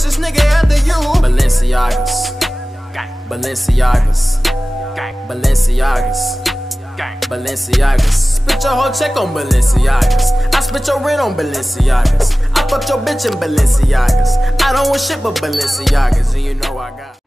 freshest nigga after you. Balenciagas. Balenciagas. Balenciagas. Balenciagas. Spit your whole check on Balenciagas. I spit your rent on Balenciagas. I fucked your bitch in Balenciagas. I don't want shit but Balenciagas, and you know I got.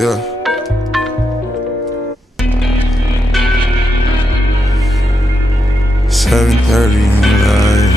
Yeah. Seven thirty in the night.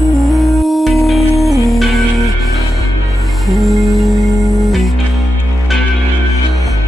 Ooh, ooh.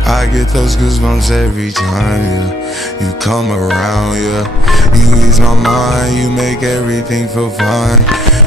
I get those goosebumps every time, yeah. You come around, yeah. You ease my mind, you make everything feel fine.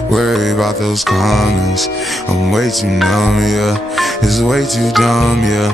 Worry about those comments. I'm way too numb, yeah. It's way too dumb, yeah.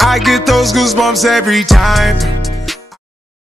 I get those goosebumps every time.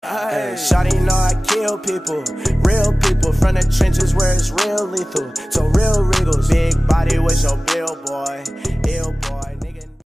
Hey, Shawty know I kill people, real people from the trenches where it's real lethal. So real regals, big body with your bill boy.